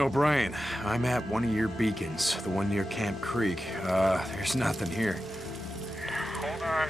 O'Brien, I'm at one of your beacons, the one near Camp Creek. Uh, there's nothing here. Hold on.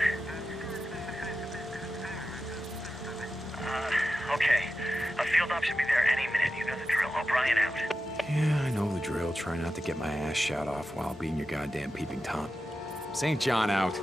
Uh, okay. A field op should be there any minute. You know the drill. O'Brien out. Yeah, I know the drill. Try not to get my ass shot off while being your goddamn peeping Tom. St. John out.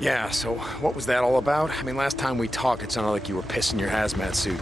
Yeah, so what was that all about? I mean, last time we talked, it sounded like you were pissing your hazmat suit.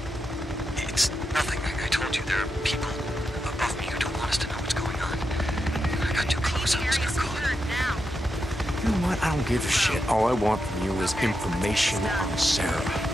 It's nothing. I, told you there are people above me who don't want us to know what's going on. I got too close. I was gonna call it. You know what? I don't give a shit. All I want from you is information on Sarah.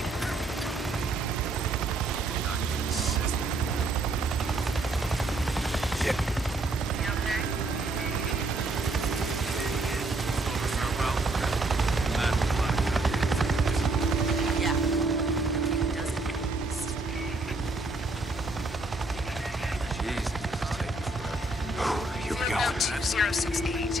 068.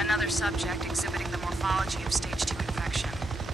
Another subject exhibiting the morphology of stage 2 infection.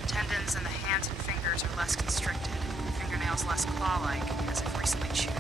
Tendons in the hands and fingers are less constricted, fingernails less claw-like, as if recently chewed.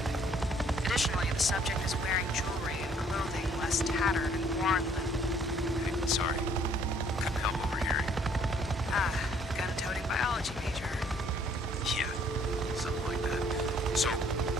Additionally, the subject is wearing jewelry and clothing less tattered and worn than... Hey, sorry. Couldn't help overhearing. Ah, got a toting biology major. Yeah, something like that. So,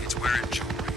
it's wearing jewelry.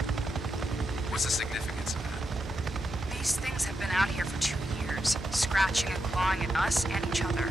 What's the significance? Things have been out here for two years, scratching and clawing at us and each other.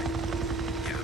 Yeah.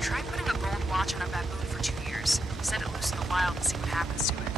Try putting a gold watch on a baboon for two years. Set it loose in the wild and see what happens to it.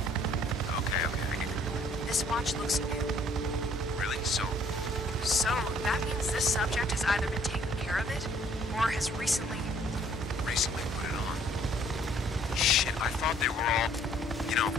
Okay, okay, I get it. This watch looks new. Really? So, So, that means this subject has either been taking care of it, or has recently... recently put it on. Shit, I thought they were all, you know,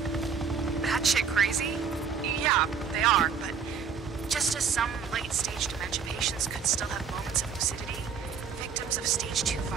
That shit crazy? Yeah, they are, but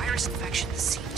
virus infections seem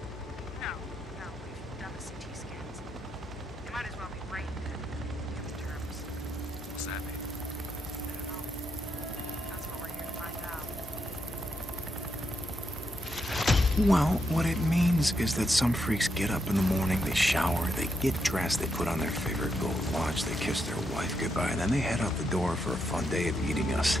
Well, what it means is that some freaks get up in the morning, they shower, they get dressed, they put on their favorite gold watch, they kiss their wife goodbye, and then they head out the door for a fun day of eating us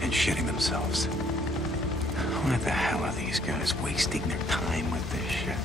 and shitting themselves. Why the hell are these guys wasting their time with this shit?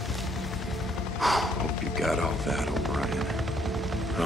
Hope you got all that, O'Brien.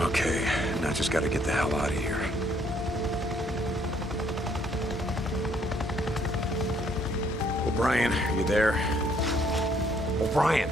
Okay, now just gotta get the hell out of here. O'Brien, are you there? O'Brien!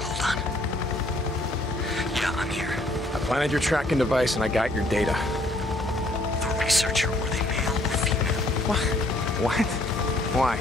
Hold on. Yeah, I'm here. I planted your tracking device and I got your data. The researcher, were they male or female? What? What? Why?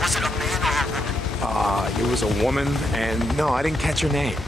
Was it a man or a woman? Uh, it was a woman, and no, I didn't catch her name.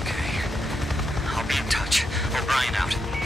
Okay. I'll be in touch. O'Brien out.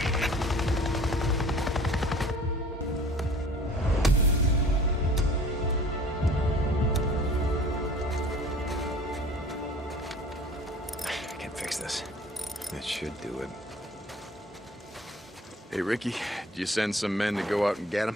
Hey, Rikki, did you send some men to go out and get him?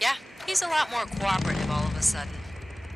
Yeah, he's a lot more cooperative all of a sudden.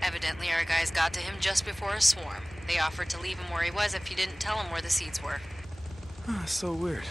Evidently, our guys got to him just before a swarm. They offered to leave him where he was if he didn't tell them where the seeds were. Ah, so weird.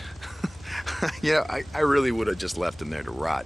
yeah, I, I really would have just left him there to rot.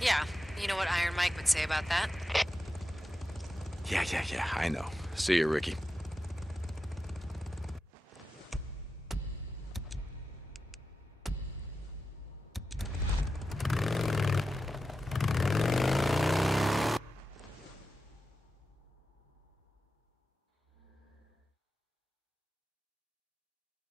Yeah, you know what Iron Mike would say about that? Yeah, yeah, yeah, I know. See you, Rikki.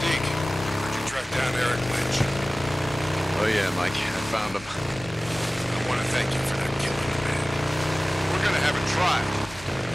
Deke, heard you track down Eric Lynch. Oh yeah, Mike, I found him. I want to thank you for not killing the man. We're gonna have a trial.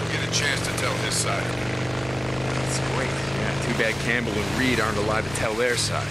We'll get a chance to tell his side. That's great. Yeah, too bad Campbell and Reed aren't alive to tell their side.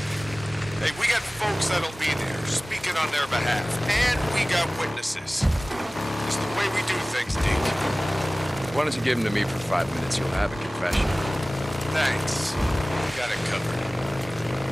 Hey, we got folks that'll be there, speaking on their behalf. And we got witnesses. It's the way we do things, Deke. Why don't you give him to me for five minutes? You'll have a confession. Thanks. Got it covered.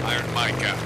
Iron Mike out.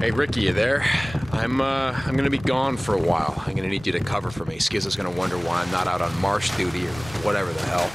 Hey, Rikki, you there? I'm, uh, I'm gonna be gone for a while. I'm gonna need you to cover for me. Skizzo's gonna wonder why I'm not out on marsh duty or whatever the hell.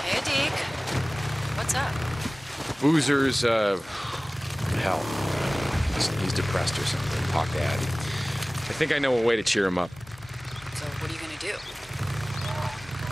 Hey, Deke. What's up? Boozer's, uh, hell. He's, he's depressed or something. Talk to. I think I know a way to cheer him up. So, what are you gonna do?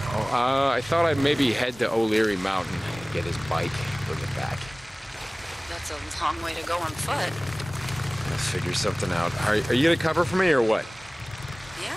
Oh, uh, I thought I'd maybe head to O'Leary Mountain, get his bike, bring it back. That's a long way to go on foot. Let's figure something out. Are, are you gonna cover for me or what? Yeah.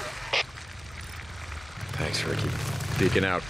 Thanks, Rikki. Deacon out.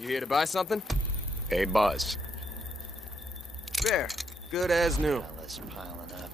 You here to buy something? Hey, Buzz. Fair. Good as new. Fellas piling up.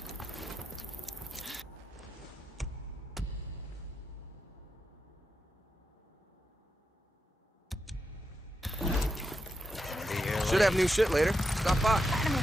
Be here Should have new shit later. Stop by. I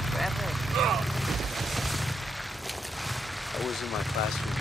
was in my classroom.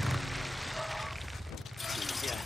Yeah,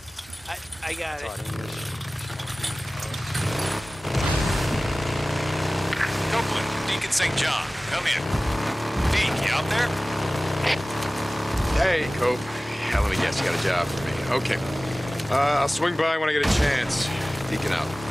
I, I got it. English. Copeland, Deacon St. John, come in. Deke, you out there? Hey, Cope. Yeah, let me guess, you got a job for me. Okay. Uh, I'll swing by when I get a chance. Deacon out.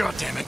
God damn it.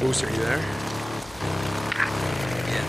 Boozer, you there? Yeah,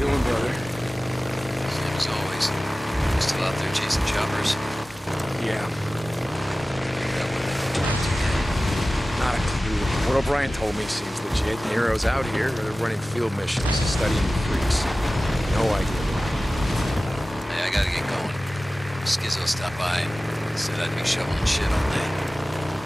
Doing, brother? same as always. Still out there chasing choppers. Yeah. What they're trying to get. Not a clue. What O'Brien told me seems legit. Nero's out here, or they're running field missions, studying freaks. No idea. Hey, I gotta get going. Skizzo stopped by and said I'd be shoveling shit all day.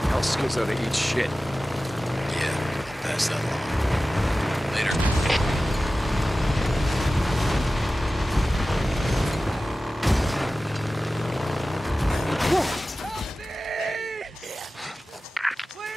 Hell, Skizzo to eat shit. Yeah, I'll pass that along. Later.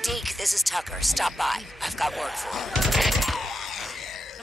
Deke, this is Tucker. Stop by. I've got work for you.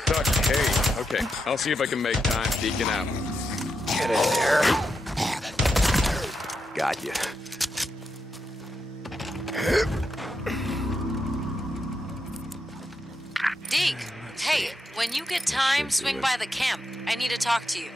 Duck, hey. Okay, I'll see if I can make time. Deacon out. Get in there. Got you. Deke, hey, when you get time, swing by the camp. I need to talk to you.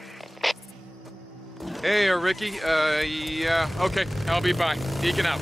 Hey, uh, Rikki. Uh, yeah. Okay, I'll be by. Deacon out.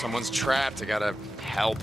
Someone's trapped. I gotta help.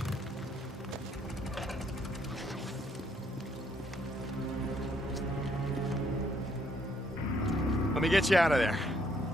Let me get you out of there.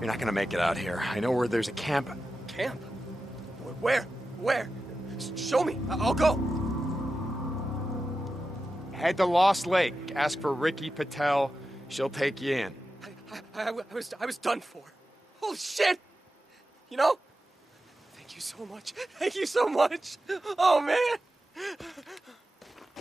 You're not gonna make it out here. I know where there's a camp. Camp? Wh- Where? Where? Show me. I'll go. Head to Lost Lake. Ask for Rikki Patel. She'll take you in. I, I, I, I was I was done for. Holy shit! You know? Thank you so much. Thank you so much. Oh man.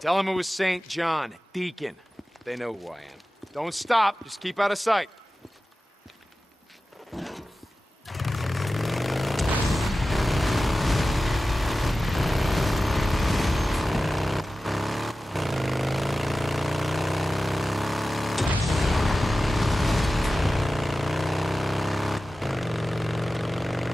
Tell him it was St. John, Deacon. They know who I am. Don't stop, just keep out of sight.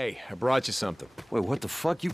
Hey, I brought you something. Wait, what the fuck? You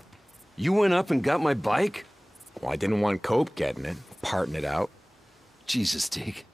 you went up and got my bike? Well, I didn't want Cope getting it, parting it out. Jesus, Deke.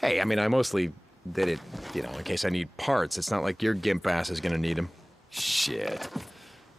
Hey, I mean, I mostly did it, you know, in case I need parts. It's not like your gimp ass is gonna need them. Shit.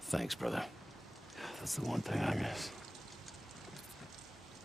Thanks, brother. That's the one thing I miss.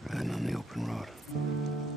Riding on the open road.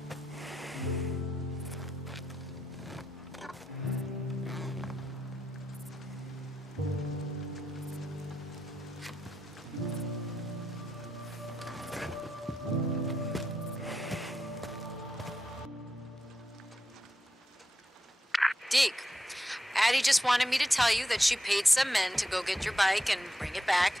Addie just wanted me to tell you that she paid some men to go get your bike and bring it back.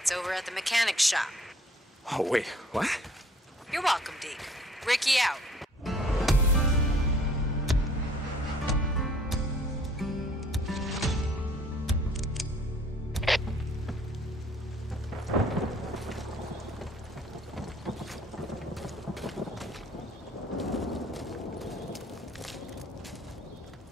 It's over at the mechanic shop. Oh, wait, what? You're welcome, Deke. Rikki out.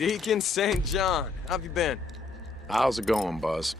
Deacon St. John, how have you been? How's it going, Buzz?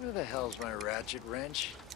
Where the hell's my ratchet wrench? I can never